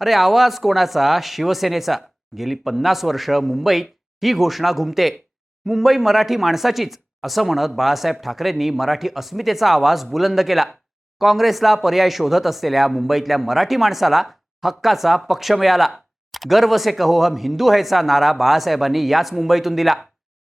अरे आवाज कोणाचा? शिवसेनेचा. गेली पन्नास वर्ष मुंबईत ही घोषणा घुमते. मुंबई मराठी माणसाचीच असं म्हणत बाळासाहेब ठाकरेंनी मराठी अस्मितेचा आवाज बुलंद केला. काँग्रेसला पर्याय शोधत असलेल्या मुंबईतल्या मराठी माणसाला हक्काचा पक्ष मिळाला. गर्व से कहो हम हिंदू हैचा नारा बाळासाहेबांनी याच मुंबईतून दिला.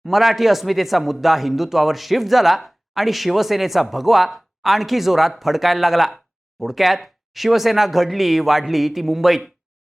मराठी अस्मितेचा मुद्दा हिंदुत्वावर शिफ्ट झाला आणि शिवसेनेचा भगवा आणखी जोरात फडकायला लागला. थोडक्यात शिवसेना घडली वाढली ती मुंबईत.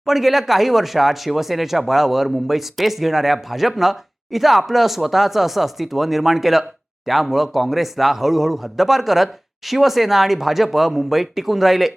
पण गेल्या काही वर्षात शिवसेनेच्या बळावर मुंबईत स्पेस घेणाऱ्या भाजपनं इथं आपलं स्वतःचं असं अस्तित्व निर्माण केलं. त्यामुळं काँग्रेसला हळूहळू हद्दपार करत शिवसेना आणि भाजप मुंबईत टिकून राहिले.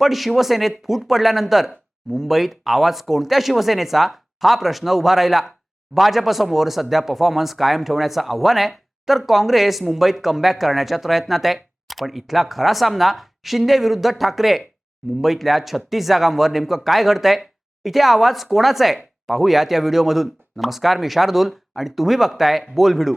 पण शिवसेनेत फूट पडल्यानंतर मुंबईत आवाज कोणत्या शिवसेनेचा हा प्रश्न उभा राहिला? भाजपसमोर सध्या परफॉर्मन्स कायम ठेवण्याचं आव्हान आहे तर काँग्रेस मुंबईत कमबॅक करण्याच्या प्रयत्नात आहे. पण इथला खरा सामना शिंदे विरुद्ध ठाकरे आहे. मुंबईतल्या छत्तीस जागांवर नेमकं काय घडतंय? इथे आवाज कोणाचा आहे? पाहूया त्या व्हिडिओमधून. नमस्कार मी शार्दूल आणि तुम्ही बघताय बोल भिडू.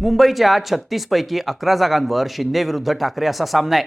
मुंबईच्या छत्तीस पैकी अकरा जागांवर शिंदे विरुद्ध ठाकरे असा सामना आहे.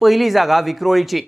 पहिली जागा विक्रोळीची.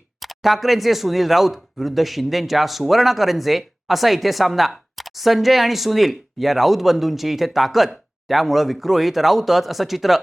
ठाकरेंचे सुनील राऊत विरुद्ध शिंदेच्या सुवर्णाकरेंचे असा इथे सामना. संजय आणि सुनील या राऊत बंधूंची इथे ताकद. त्यामुळं विक्रोळीत राऊतच असं चित्र.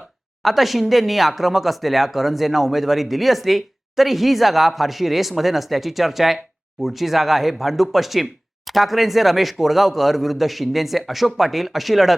आता शिंदेंनी आक्रमक असलेल्या करंजेंना उमेदवारी दिली असली तरी ही जागा फारशी रेसमध्ये नसल्याची चर्चा आहे. पुढची जागा आहे भांडूप पश्चिम. ठाकरेंचे रमेश कोरगावकर विरुद्ध शिंदेचे अशोक पाटील अशी लढत.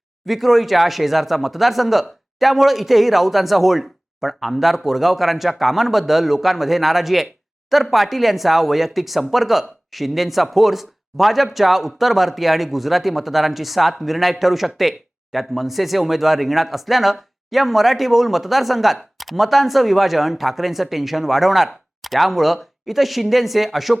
विक्रोळीच्या शेजारचा मतदारसंघ. त्यामुळं इथेही राऊतांचा होल्ड. पण आमदार कोरगावकरांच्या कामांबद्दल लोकांमध्ये नाराजी आहे. तर पाटील यांचा वैयक्तिक संपर्क शिंदेचा फोर्स भाजपच्या उत्तर भारतीय आणि गुजराती मतदारांची साथ निर्णायक ठरू शकते. त्यात मनसेचे उमेदवार रिंगणात असल्यानं या मराठी बहुल मतदारसंघात मतांचं विभाजन ठाकरेंचं टेन्शन वाढवणार. त्यामुळं इथं शिंदेचे अशोक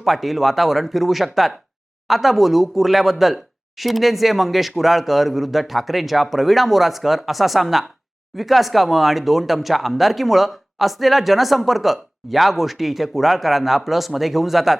पाटील वातावरण फिरवू शकतात. आता बोलू कुर्ल्याबद्दल. शिंदेचे मंगेश कुडाळकर विरुद्ध ठाकरेंच्या प्रवीणा मोराजकर असा सामना. विकास कामं आणि दोन टमच्या आमदारकीमुळं असलेला जनसंपर्क या गोष्टी इथे कुडाळकरांना प्लसमध्ये घेऊन जातात.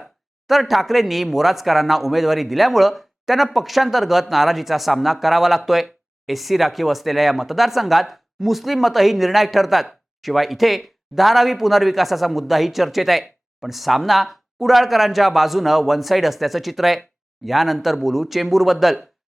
तर ठाकरेंनी मोराजकरांना उमेदवारी दिल्यामुळं त्यांना पक्षांतर्गत नाराजीचा सामना करावा लागतोय. एस सी राखीव असलेल्या या मतदारसंघात मुस्लिम मतही निर्णायक ठरतात. शिवाय इथे धारावी पुनर्विकासाचा मुद्दाही चर्चेत आहे. पण सामना कुडाळकरांच्या बाजूनं वन साईड असल्याचं चित्र आहे. यानंतर बोलू चेंबूरबद्दल.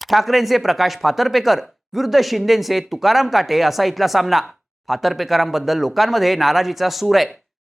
ठाकरेंचे प्रकाश फातर्पेकर विरुद्ध शिंदेचे तुकाराम काटे असा इथला सामना. फातर्पेकरांबद्दल लोकांमध्ये नाराजीचा सूर आहे.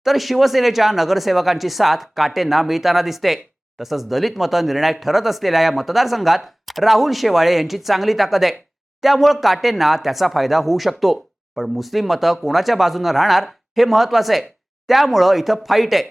तर शिवसेनेच्या नगरसेवकांची साथ काटेंना मिळताना दिसते. तसंच दलित मतं निर्णायक ठरत असलेल्या या मतदारसंघात राहुल शेवाळे यांची चांगली ताकद आहे. त्यामुळं काटेंना त्याचा फायदा होऊ शकतो. पण मुस्लिम मतं कोणाच्या बाजूनं राहणार हे महत्वाचं आहे. त्यामुळं इथं फाईट आहे.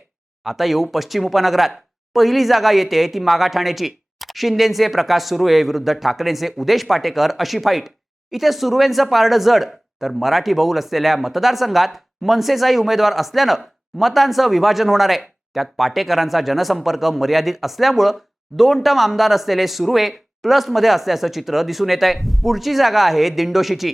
आता येऊ पश्चिम उपनगरात. पहिली जागा येते ती मागा ठाण्याची शिंदेचे प्रकाश सुर्वे विरुद्ध ठाकरेंचे उदेश पाटेकर अशी फाईट इथे सुर्वेंचं पारडं जड. तर मराठी बहुल असलेल्या मतदारसंघात मनसेचाही उमेदवार असल्यानं मतांचं विभाजन होणार आहे. त्यात पाटेकरांचा जनसंपर्क मर्यादित असल्यामुळं दोन टम आमदार असलेले सुर्वे प्लसमध्ये असल्याचं चित्र दिसून येत आहे पुढची जागा आहे दिंडोशीची.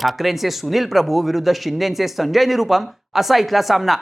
ठाकरेंचे सुनील प्रभू विरुद्ध शिंदेचे संजय निरुपम असा इथला सामना.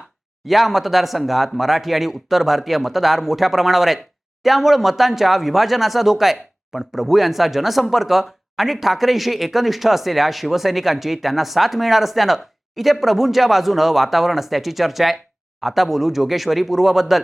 या मतदारसंघात मराठी आणि उत्तर भारतीय मतदार मोठ्या प्रमाणावर आहेत. त्यामुळे मतांच्या विभाजनाचा धोका आहे. पण प्रभू यांचा जनसंपर्क आणि ठाकरेंशी एकनिष्ठ असलेल्या शिवसैनिकांची त्यांना साथ मिळणार असल्यानं इथे प्रभूंच्या बाजूनं वातावरण असल्याची चर्चा आहे. आता बोलू जोगेश्वरी पूर्वबद्दल.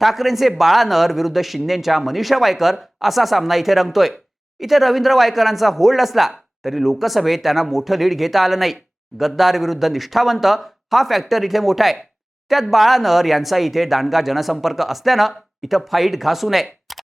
ठाकरेंचे बाळानर विरुद्ध शिंदेच्या मनीषा वायकर असा सामना इथे रंगतोय. इथे रवींद्र वायकरांचा होल्ड असला तरी लोकसभेत त्यांना मोठं लीड घेता आलं नाही. गद्दार विरुद्ध निष्ठावंत हा फॅक्टर इथे मोठा आहे. त्यात बाळानर यांचा इथे दांडगा जनसंपर्क असल्यानं इथं फाईट घासू नये.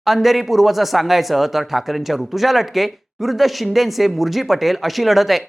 अंधेरी पूर्वचं सांगायचं तर ठाकरेंच्या ऋतुजा लटके विरुद्ध शिंदेचे मुरजी पटेल अशी लढत आहे.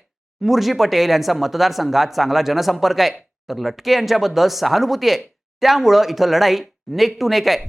मुरजी पटेल यांचा मतदारसंघात चांगला जनसंपर्क आहे. तर लटके यांच्याबद्दल सहानुभूती आहे. त्यामुळं इथं लढाई नेक टू नेक आहे.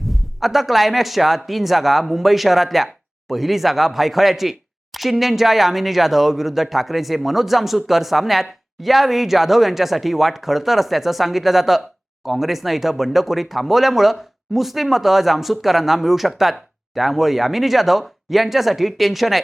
आता क्लायमॅक्सच्या तीन जागा मुंबई शहरातल्या. पहिली जागा भायखळ्याची. शिंदेच्या यामिनी जाधव विरुद्ध ठाकरेंचे मनोज जामसुतकर सामन्यात यावेळी जाधव यांच्यासाठी वाट खडतर असल्याचं सांगितलं जातं. काँग्रेसनं इथं बंडखोरी थांबवल्यामुळं मुस्लिम मतं जामसुतकरांना मिळू शकतात. त्यामुळे यामिनी जाधव यांच्यासाठी टेन्शन आहे.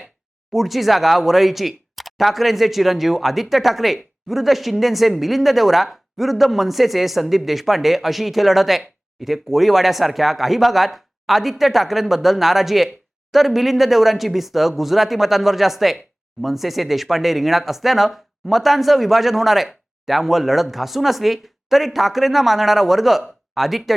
पुढची जागा वरळीची. ठाकरेंचे चिरंजीव आदित्य ठाकरे विरुद्ध शिंदेचे मिलिंद देवरा विरुद्ध मनसेचे संदीप देशपांडे अशी इथे लढत आहे. इथे कोळीवाड्यासारख्या काही भागात आदित्य ठाकरेंबद्दल नाराजी आहे. तर मिलिंद देवरांची भिस्त गुजराती मतांवर जास्त आहे. मनसेचे देशपांडे रिंगणात असल्यानं मतांचं विभाजन होणार आहे. त्यामुळं लढत घासून असली तरी ठाकरेंना मानणारा वर्ग आदित्य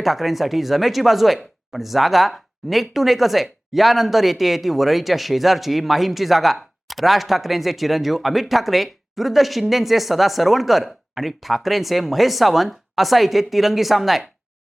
ठाकरेंसाठी जमेची बाजू आहे. पण जागा नेक टू नेकच आहे. यानंतर येते ती वरळीच्या शेजारची माहीमची जागा. राज ठाकरेंचे चिरंजीव अमित ठाकरे विरुद्ध शिंदेचे सदा सरवणकर आणि ठाकरेंचे महेश सावंत असा इथे तिरंगी सामना आहे.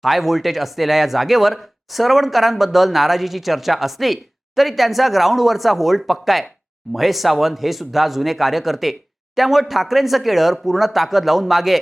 हाय व्होल्टेज असलेल्या या जागेवर सरवणकरांबद्दल नाराजीची चर्चा असली तरी त्यांचा ग्राउंडवरचा होल्ड पक्का आहे. महेश सावंत हे सुद्धा जुने कार्यकर्ते. त्यामुळे ठाकरेंचं केडर पूर्ण ताकद लावून मागे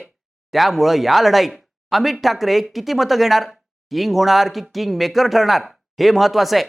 त्यामुळं या लढाईत अमित ठाकरे किती मतं घेणार? किंग होणार की किंग मेकर ठरणार? हे महत्वाचं आहे.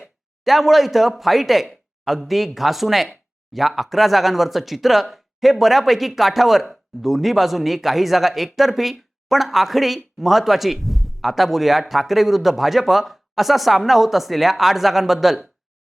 त्यामुळं इथं फाईट आहे. अगदी घासून आहे. या अकरा जागांवरचं चित्र हे बऱ्यापैकी काठावर दोन्ही बाजूंनी काही जागा एकतर्फी पण आखडी महत्वाची. आता बोलूया ठाकरे विरुद्ध भाजप असा सामना होत असलेल्या आठ जागांबद्दल.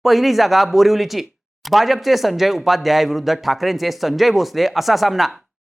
पहिली जागा बोरिवलीची. भाजपचे संजय उपाध्याय विरुद्ध ठाकरेंचे संजय भोसले असा सामना.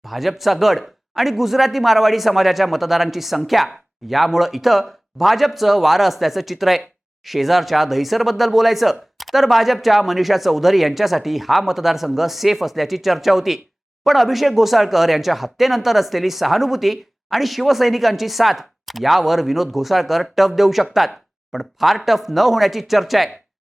भाजपचा गड आणि गुजराती मारवाडी समाजाच्या मतदारांची संख्या यामुळं इथं भाजपचं वारं असल्याचं चित्र आहे. शेजारच्या दहिसरबद्दल बोलायचं तर भाजपच्या मनीषा चौधरी यांच्यासाठी हा मतदारसंघ सेफ असल्याची चर्चा होती. पण अभिषेक घोसाळकर यांच्या हत्येनंतर असलेली सहानुभूती आणि शिवसैनिकांची साथ यावर विनोद घोसाळकर टफ देऊ शकतात. पण फार टफ न होण्याची चर्चा आहे.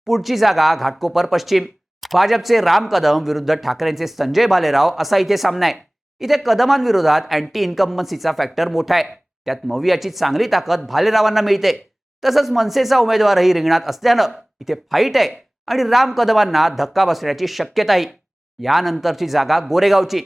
पुढची जागा घाटकोपर पश्चिम. भाजपचे राम कदम विरुद्ध ठाकरेंचे संजय भालेराव असा इथे सामना आहे. इथे कदमांविरोधात अँटी इन्कम्बन्सीचा फॅक्टर मोठा आहे. त्यात मवियाची चांगली ताकद भालेरावांना मिळते. तसंच मनसेचा उमेदवारही रिंगणात असल्यानं इथे फाईट आहे आणि राम कदमांना धक्का बसण्याची शक्यता आहे यानंतरची जागा गोरेगावची.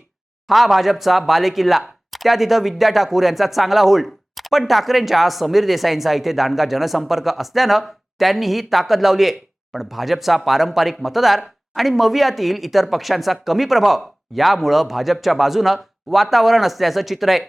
हा भाजपचा बालेकिल्ला. त्यात इथं विद्या ठाकूर यांचा चांगला होल्ड. पण ठाकरेंच्या समीर देसाईंचा इथे दांडगा जनसंपर्क असल्यानं त्यांनीही ताकद लावली आहे. पण भाजपचा पारंपरिक मतदार आणि मवियातील इतर पक्षांचा कमी प्रभाव यामुळं भाजपच्या बाजूनं वातावरण असल्याचं चित्र आहे.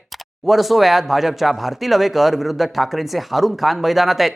वर्सोव्यात भाजपच्या भारती लवेकर विरुद्ध ठाकरेंचे हारून खान मैदानात आहेत.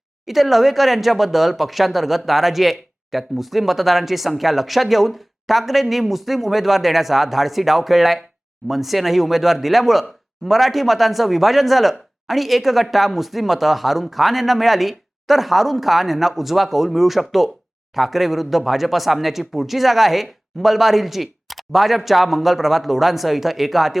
इथे लवेकर यांच्याबद्दल पक्षांतर्गत नाराजी आहे. त्यात मुस्लिम मतदारांची संख्या लक्षात घेऊन ठाकरेंनी मुस्लिम उमेदवार देण्याचा धाडसी डाव खेळलाय. मनसेनंही उमेदवार दिल्यामुळं मराठी मतांचं विभाजन झालं आणि एक गट्टा मुस्लिम मतं हारून खान यांना मिळाली तर हारून खान यांना उजवा कौल मिळू शकतो. ठाकरे विरुद्ध भाजप सामन्याची पुढची जागा आहे मलबार हिलची. भाजपच्या मंगलप्रभात लोढांचं इथं एकहाती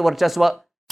वर्चस्व.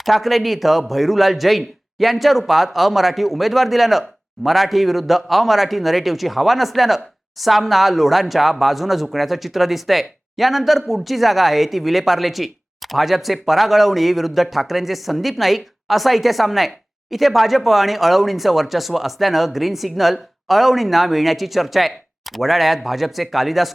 ठाकरेंनी इथं भैरूलाल जैन यांच्या रूपात अमराठी उमेदवार दिल्यानं मराठी विरुद्ध अमराठी नरेटिव्हची हवा नसल्यानं सामना लोढांच्या बाजूनं झुकण्याचं चित्र दिसतंय. यानंतर पुढची जागा आहे ती विलेपार्लेची. भाजपचे परागळवणी विरुद्ध ठाकरेंचे संदीप नाईक असा इथे सामना आहे. इथे भाजप आणि अळवणींचं वर्चस्व असल्यानं ग्रीन सिग्नल अळवणींना मिळण्याची चर्चा आहे. वडाळ्यात भाजपचे कालिदास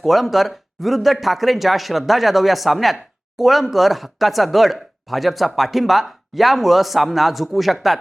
कोळंबकर विरुद्ध ठाकरेंच्या श्रद्धा जाधव या सामन्यात कोळंबकर हक्काचा गड भाजपचा पाठिंबा यामुळं सामना झुकवू शकतात.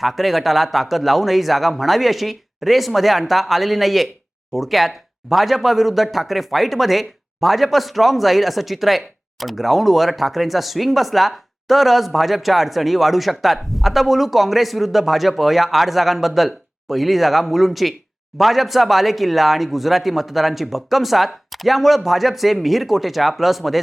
ठाकरे गटाला ताकद लावूनही जागा म्हणावी अशी रेसमध्ये आणता आलेली नाहीये. थोडक्यात भाजपाविरुद्ध ठाकरे फाईटमध्ये भाजप स्ट्रॉंग जाईल असं चित्र आहे. पण ग्राउंडवर ठाकरेंचा स्विंग बसला तरच भाजपच्या अडचणी वाढू शकतात. आता बोलू काँग्रेस विरुद्ध भाजप या आठ जागांबद्दल. पहिली जागा मुलुंडची. भाजपचा बालेकिल्ला आणि गुजराती मतदारांची भक्कम साथ यामुळे भाजपचे मिहीर कोटेच्या प्लसमध्ये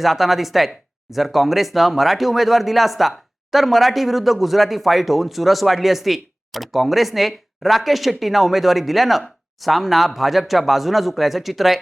जाताना दिसत आहेत जर काँग्रेसनं मराठी उमेदवार दिला असता तर मराठी विरुद्ध गुजराती फाईट होऊन चुरस वाढली असती. पण काँग्रेसने राकेश शेट्टींना उमेदवारी दिल्यानं सामना भाजपच्या बाजूनं झुकल्याचं चित्र आहे.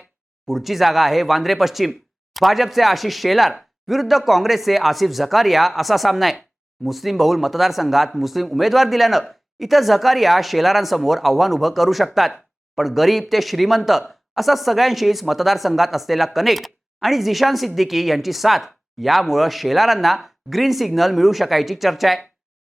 पुढची जागा आहे वांद्रे पश्चिम. भाजपचे आशिष शेलार विरुद्ध काँग्रेसचे आसिफ झकारिया असा सामना आहे. मुस्लिम बहुल मतदारसंघात मुस्लिम उमेदवार दिल्यानं इथं झकारिया शेलारांसमोर आव्हान उभं करू शकतात. पण गरीब ते श्रीमंत असा सगळ्यांशीच मतदारसंघात असलेला कनेक्ट आणि जिशान सिद्दीकी यांची साथ यामुळं शेलारांना ग्रीन सिग्नल मिळू शकायची चर्चा आहे.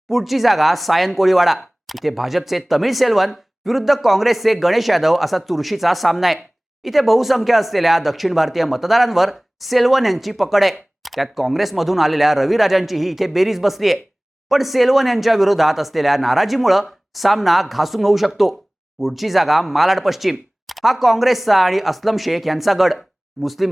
पुढची जागा सायन कोळीवाडा. इथे भाजपचे तमिळ सेल्वन विरुद्ध काँग्रेसचे गणेश यादव असा चुरशीचा सामना आहे. इथे बहुसंख्य असलेल्या दक्षिण भारतीय मतदारांवर सेल्वन यांची पकड आहे. त्यात काँग्रेसमधून आलेल्या रविराजांचीही इथे बेरीज बसली आहे. पण सेल्वन यांच्या विरोधात असलेल्या नाराजीमुळं सामना घासून होऊ शकतो. पुढची जागा मालाड पश्चिम. हा काँग्रेसचा आणि अस्लम शेख यांचा गड. मुस्लिम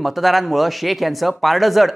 मतदारांमुळं शेख यांचं पारडं जड.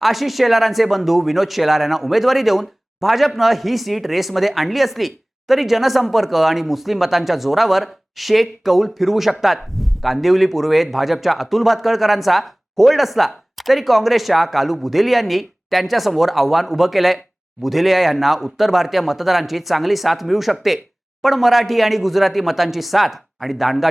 आशिष शेलारांचे बंधू विनोद शेलार यांना उमेदवारी देऊन भाजपनं ही सीट रेसमध्ये आणली असली तरी जनसंपर्क आणि मुस्लिम मतांच्या जोरावर शेख कौल फिरवू शकतात. कांदिवली पूर्वेत भाजपच्या अतुल भातकळकरांचा होल्ड असला तरी काँग्रेसच्या कालू बुधेलिया यांनी त्यांच्यासमोर आव्हान उभं केलंय. बुधेलिया यांना उत्तर भारतीय मतदारांची चांगली साथ मिळू शकते. पण मराठी आणि गुजराती मतांची साथ आणि दांडगा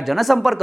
जनसंपर्क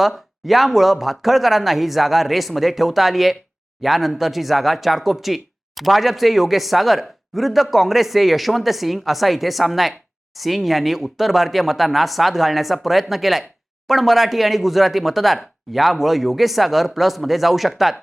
यामुळं भातखळकरांनाही जागा रेसमध्ये ठेवता आली आहे यानंतरची जागा चारकोपची. भाजपचे योगेश सागर विरुद्ध काँग्रेसचे यशवंत सिंग असा इथे सामना आहे. सिंग यांनी उत्तर भारतीय मतांना साथ घालण्याचा प्रयत्न केलाय. पण मराठी आणि गुजराती मतदार यामुळं योगेश सागर प्लसमध्ये जाऊ शकतात.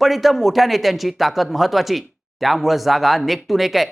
पण इथं मोठ्या नेत्यांची ताकद महत्वाची. त्यामुळं जागा नेक टू नेक आहे.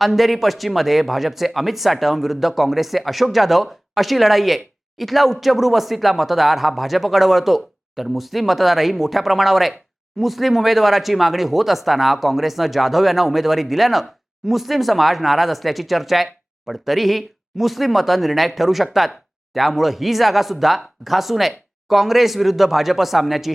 अंधेरी पश्चिममध्ये भाजपचे अमित साटम विरुद्ध काँग्रेसचे अशोक जाधव अशी लढाई आहे. इथला उच्चभ्रू वस्तीतला मतदार हा भाजपकडे वळतो. तर मुस्लिम मतदारही मोठ्या प्रमाणावर आहे. मुस्लिम उमेदवाराची मागणी होत असताना काँग्रेसनं जाधव यांना उमेदवारी दिल्यानं मुस्लिम समाज नाराज असल्याची चर्चा आहे. पण तरीही मुस्लिम मतं निर्णायक ठरू शकतात. त्यामुळं ही जागा सुद्धा घासून आहे. काँग्रेस विरुद्ध भाजप सामन्याची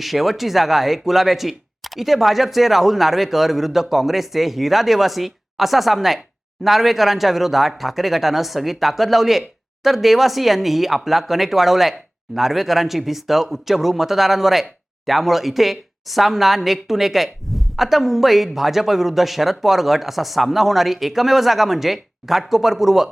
शेवटची जागा आहे कुलाब्याची. इथे भाजपचे राहुल नार्वेकर विरुद्ध काँग्रेसचे हिरा देवासी असा सामना आहे. नार्वेकरांच्या विरोधात ठाकरे गटानं सगळी ताकद लावली आहे. तर देवासी यांनीही आपला कनेक्ट वाढवलाय. नार्वेकरांची भिस्त उच्चभ्रू मतदारांवर आहे. त्यामुळं इथे सामना नेक टू नेक आहे. आता मुंबईत भाजप विरुद्ध शरद पवार गट असा सामना होणारी एकमेव जागा म्हणजे घाटकोपर पूर्व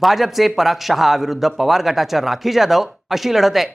भाजपचे पराग शहा विरुद्ध पवार गटाच्या राखी जाधव अशी लढत आहे.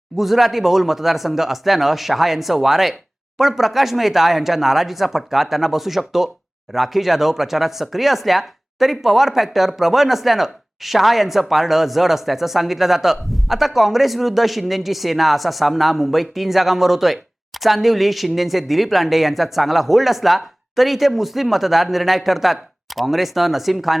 गुजराती बहुल मतदारसंघ असल्यानं शहा यांचं वार आहे. पण प्रकाश मेहता यांच्या नाराजीचा फटका त्यांना बसू शकतो. राखी जाधव प्रचारात सक्रिय असल्या तरी पवार फॅक्टर प्रबळ नसल्यानं शहा यांचं पारडं जड असल्याचं सांगितलं जातं. आता काँग्रेस विरुद्ध शिंदेची सेना असा सामना मुंबईत तीन जागांवर होतोय. चांदिवली शिंदेचे दिलीप लांडे यांचा चांगला होल्ड असला तरी इथे मुस्लिम मतदार निर्णायक ठरतात. काँग्रेसनं नसीम खान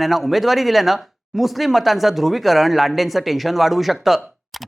यांना उमेदवारी दिल्यानं मुस्लिम मतांचं ध्रुवीकरण लांडेंचं टेन्शन वाढवू शकतं.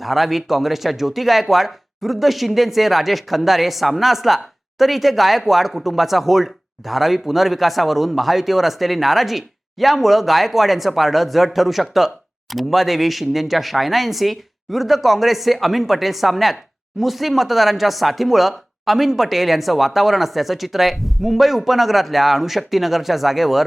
धारावीत काँग्रेसच्या ज्योती गायकवाड विरुद्ध शिंदेचे राजेश खंदारे सामना असला तरी इथे गायकवाड कुटुंबाचा होल्ड. धारावी पुनर्विकासावरून महायुतीवर असलेली नाराजी यामुळं गायकवाड यांचं पारडं जड ठरू शकतं. मुंबादेवी शिंदेच्या शायना एनसी विरुद्ध काँग्रेसचे अमीन पटेल सामन्यात. मुस्लिम मतदारांच्या साथीमुळं अमीन पटेल यांचं वातावरण असल्याचं चित्र आहे. मुंबई उपनगरातल्या अणुशक्तीनगरच्या जागेवर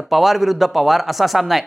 पवार विरुद्ध पवार असा सामना आहे.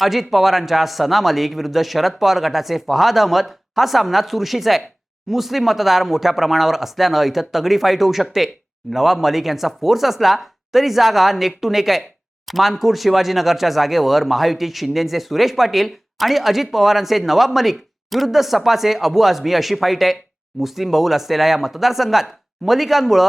अजित पवारांच्या सना मलिक विरुद्ध शरद पवार गटाचे फहाद अहमद हा सामना चुरशीचा आहे. मुस्लिम मतदार मोठ्या प्रमाणावर असल्यानं इथं तगडी फाईट होऊ शकते. नवाब मलिक यांचा फोर्स असला तरी जागा नेक टू नेक आहे. मानखुर्द शिवाजीनगरच्या जागेवर महायुतीत शिंदेचे सुरेश पाटील आणि अजित पवारांचे नवाब मलिक विरुद्ध सपाचे अबू आझमी अशी फाईट आहे. मुस्लिम बहुल असलेल्या या मतदारसंघात मलिकांमुळं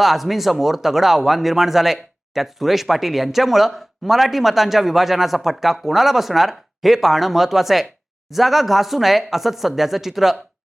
आझमींसमोर तगडं आव्हान निर्माण झालंय. त्यात सुरेश पाटील यांच्यामुळं मराठी मतांच्या विभाजनाचा फटका कोणाला बसणार हे पाहणं महत्वाचं आहे. जागा घासू नये असंच सध्याचं चित्र.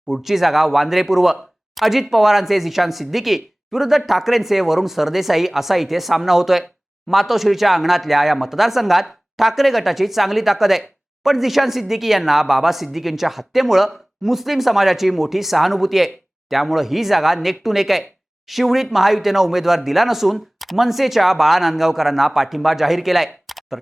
पुढची जागा वांद्रे पूर्व अजित पवारांचे जिशान सिद्दीकी विरुद्ध ठाकरेंचे वरुण सरदेसाई असा इथे सामना होतोय. मातोश्रीच्या अंगणातल्या या मतदारसंघात ठाकरे गटाची चांगली ताकद आहे. पण जिशान सिद्दीकी यांना बाबा सिद्दीकींच्या हत्येमुळं मुस्लिम समाजाची मोठी सहानुभूती आहे. त्यामुळं ही जागा नेक टू नेक आहे. शिवणीत महायुतीनं उमेदवार दिला नसून मनसेच्या बाळा नांदगावकरांना पाठिंबा जाहीर केलाय. तर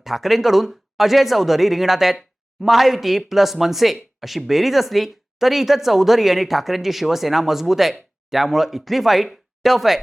ठाकरेंकडून अजय चौधरी रिंगणात आहेत. महायुती प्लस मनसे अशी बेरीज असली तरी इथं चौधरी आणि ठाकरेंची शिवसेना मजबूत आहे. त्यामुळं इथली फाईट टफ आहे.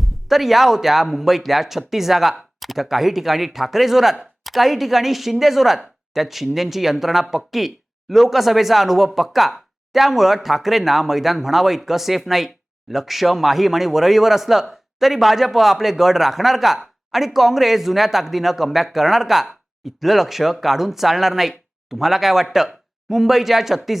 तर या होत्या मुंबईतल्या छत्तीस जागा. इथं काही ठिकाणी ठाकरे जोरात काही ठिकाणी शिंदे जोरात. त्यात शिंदेची यंत्रणा पक्की लोकसभेचा अनुभव पक्का. त्यामुळं ठाकरेंना मैदान म्हणावं इतकं सेफ नाही. लक्ष माहीम आणि वरळीवर असलं तरी भाजप आपले गड राखणार का? आणि काँग्रेस जुन्या ताकदीनं कमबॅक करणार का? इथलं लक्ष काढून चालणार नाही. तुम्हाला काय वाटतं? मुंबईच्या छत्तीस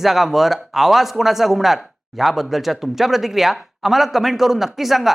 जागांवर आवाज कोणाचा घुमणार? याबद्दलच्या तुमच्या प्रतिक्रिया आम्हाला कमेंट करून नक्की सांगा.